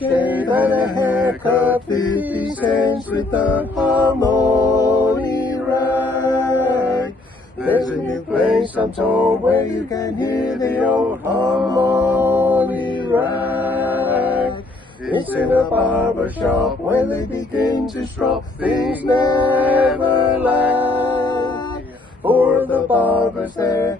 Shave and a haircut, 50 cents with the harmony rag. There's a new place I'm told where you can hear the old harmony rag. It's in a barber shop when they begin to strop, things never lag. For the barbers there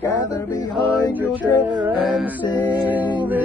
gather behind your chair and sing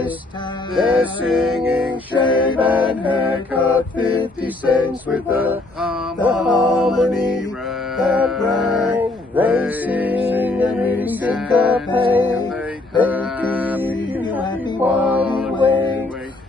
this time. They're singing shave and haircut, 50 cents with the, the harmony that rang. They sing and really syncopate. They keep you happy while you wait.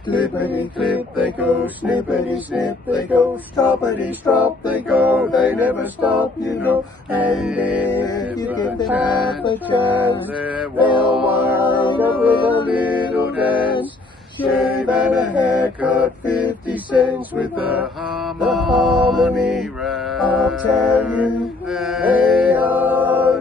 Clippity clip they go, snippity snip they go, stroppity stop they go, they never stop, you know. And if you give them half a chance, they'll wind up with a little dance. Shave and a haircut, 50 cents with the, the harmony. I'll tell you, they are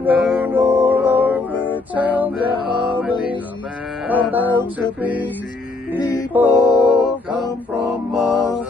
no over town, their harmonies are bound to please. People come from Mars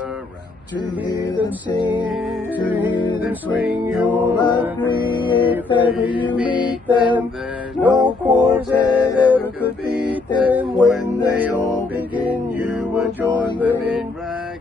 to hear them sing, to hear them swing. You'll agree if ever you meet them. No quartet ever could beat them. When they all begin, you will join them in,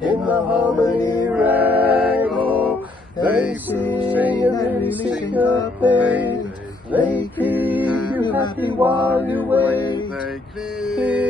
in the harmony rag. Oh, they sing and they syncopate. They keep you happy while you wait. They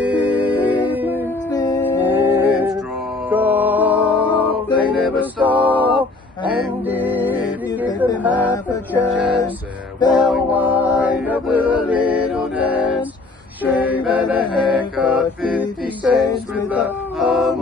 stop. And if you give them half a chance, they'll wind up with a little dance. Shave and a haircut, 50 cents with a